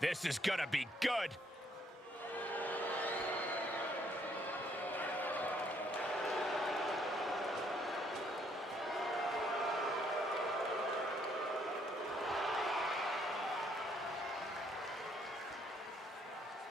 This is gonna be good.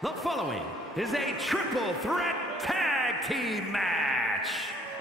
The following is a triple threat tag team match.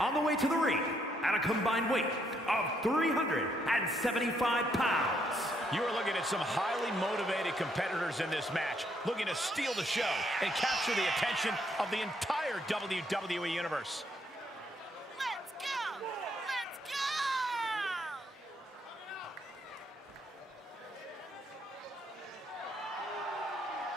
On the way to the ring at a combined weight of 375 pounds. You are looking at some highly motivated competitors in this match, looking to steal the show and capture the attention of the entire WWE Universe. Let's go! Let's go!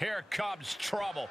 Here comes trouble.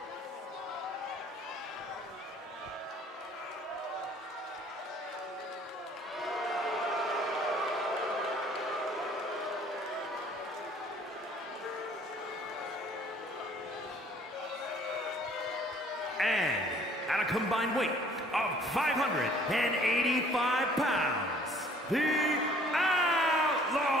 And at a combined weight of 585 pounds, the Outlaws.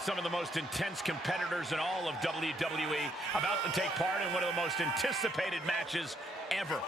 Some of the most intense competitors in all of WWE about to take part in one of the most anticipated matches ever.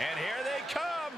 And here they come.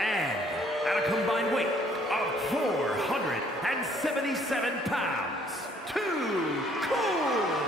And at a combined weight of 477 pounds, Too Cool.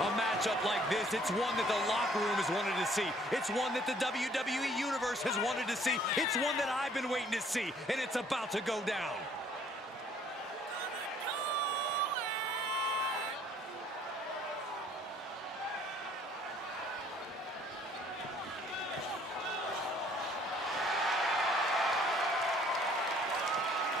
A matchup like this, it's one that the locker room has wanted to see. It's one that the WWE Universe has wanted to see. It's one that I've been waiting to see, and it's about to go down.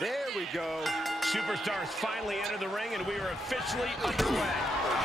There we go. Superstars finally enter the ring, and we are officially underway. Oh.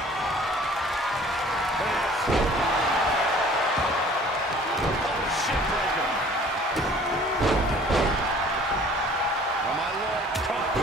Oh, my lord, punch.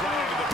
Right into the.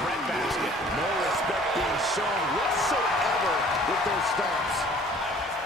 No respect being shown whatsoever with those.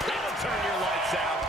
That'll turn your lights out.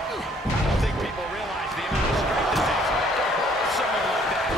I don't think people realize the amount of strength it takes to hurt someone like that.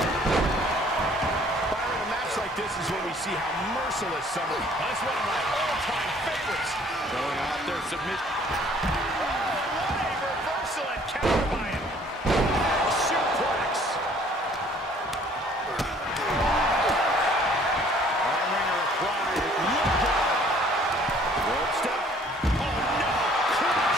Byron, a match like this is when we see how merciless someone... That's one of my all-time favorites. Throwing out their submission. Oh, what a reversal and counter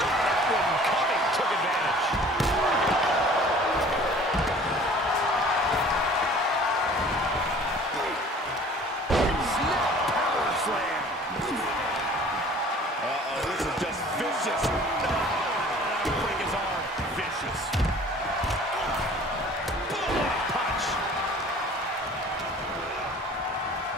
Saw that one coming, took advantage.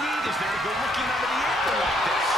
need is there to go looking out of the apron like this?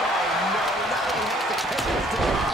Oh, no. Now we have to take this to the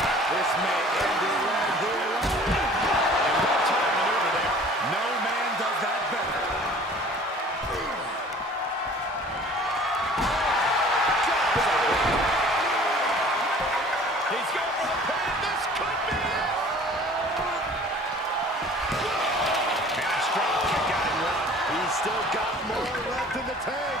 left in the tank.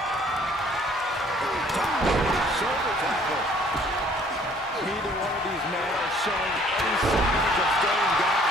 Shoulder tackle. Neither one of these men are showing any signs of staying down.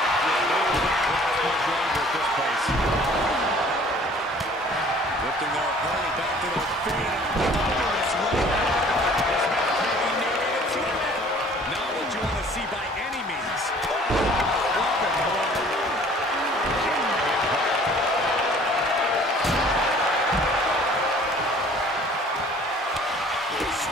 Lifting their opponent back to their feet.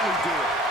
certainly do it.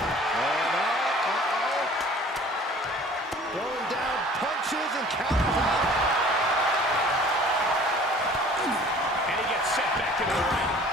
And uh, uh -oh. Throwing down punches and counters out. And he gets set back into the ring.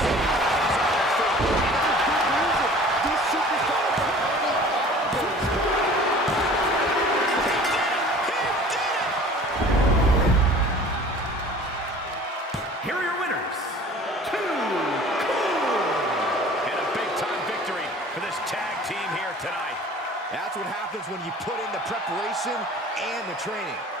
what happens when you put in the preparation and the training.